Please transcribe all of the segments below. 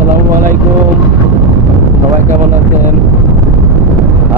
আলাইকুম সবাই কেমন আছেন?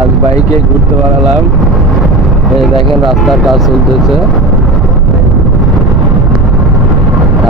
আজ বাইকে ঘুরতে বেড়ালাম। এই দেখেন রাস্তার কাজ চলতেছে।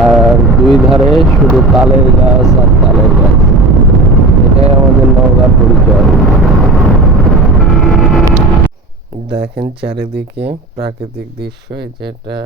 আর দুই ধারে শুধু তালের গাছ আর তালের গাছ। এটাই আমাদের নওগাঁর পরিচয়। দেখেন চারিদিকে প্রাকৃতিক দৃশ্য যেটা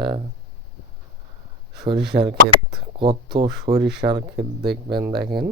সরিষার ক্ষেত, কত সরিষার ক্ষেত দেখবেন দেখেন।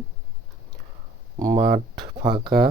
মাঠ ফাঁকা,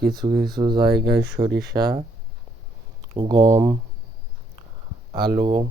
কিছু কিছু জায়গায় সরিষা, গম, আলু।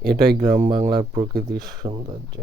এটাই গ্রাম বাংলার প্রকৃতির সৌন্দর্য।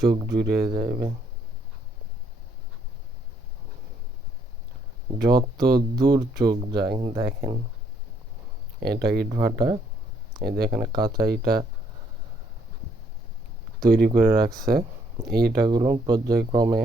চোখ জুড়িয়ে যাবে যত দূর চোখ যায়, দেখেন। এটা ইট ভাটা। এই যে এখানে কাঁচা ইটা তৈরি করে রাখছে। এই ইটাগুলো পর্যায়ক্রমে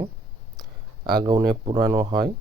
আগুনে পুরানো হয়।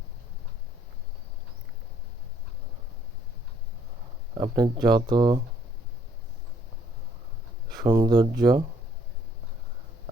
আপনি যত সৌন্দর্য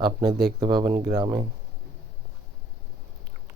আপনি দেখতে পাবেন গ্রামে,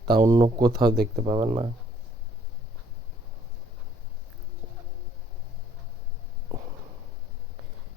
তা অন্য কোথাও দেখতে পাবেন না।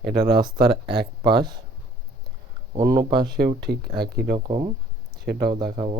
এটা রাস্তার এক পাশ। অন্য পাশেও ঠিক একই রকম, সেটাও দেখাবো।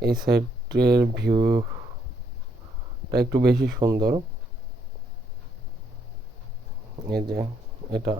এই সাইডের ভিউটা একটু বেশি সুন্দর। এই যে এটা।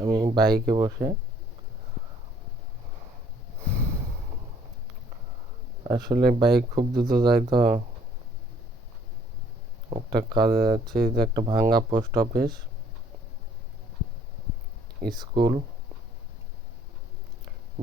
আমি বাইকে বসে আসলে বাইক খুব দ্রুত যায় তো। একটা কাজে যাচ্ছে যে একটা ভাঙ্গা post office school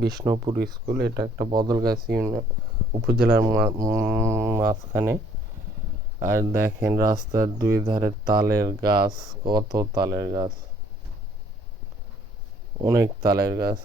Bishnupur school এটা একটা বদলগাছ উপজেলার মাঝখানে। আর দেখেন রাস্তার দুই ধারে তালের গাছ, কত তালের গাছ। অনেক তালের গাছ।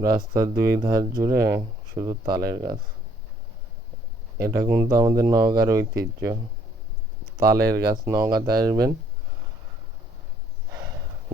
রাস্তার দুই ধার জুড়ে শুধু তালের গাছ। এটা কিন্তু আমাদের নওগাঁর ঐতিহ্য। তালের গাছ নওগাঁতে আসবেন,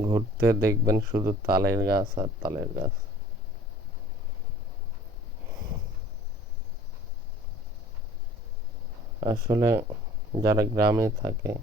ঘুরতে দেখবেন শুধু তালের গাছ আর তালের গাছ। আসলে যারা গ্রামে থাকে,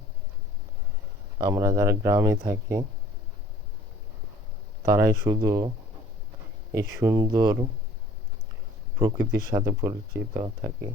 আমরা যারা গ্রামে থাকি, তারাই শুধু এই সুন্দর প্রকৃতির সাথে পরিচিত থাকি।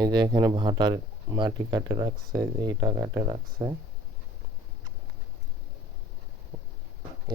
এই যে এখানে ভাটার মাটি কাটে রাখছে এইটা কাটে রাখছে।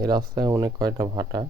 এই রাস্তায় অনেক কয়টা ভাটা।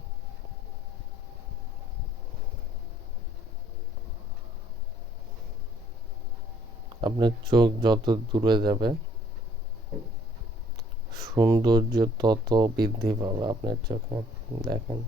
আপনার চোখ যত দূরে যাবে সৌন্দর্য তত বৃদ্ধি পাবে। আপনার চোখে দেখেন,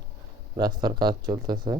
রাস্তার কাজ চলতেছে।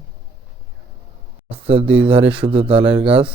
রাস্তার দুই ধারে শুধু তালের গাছ।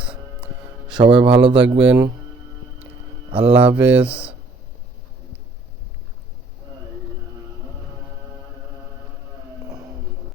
সবাই ভালো থাকবেন। আল্লাহ হাফেজ।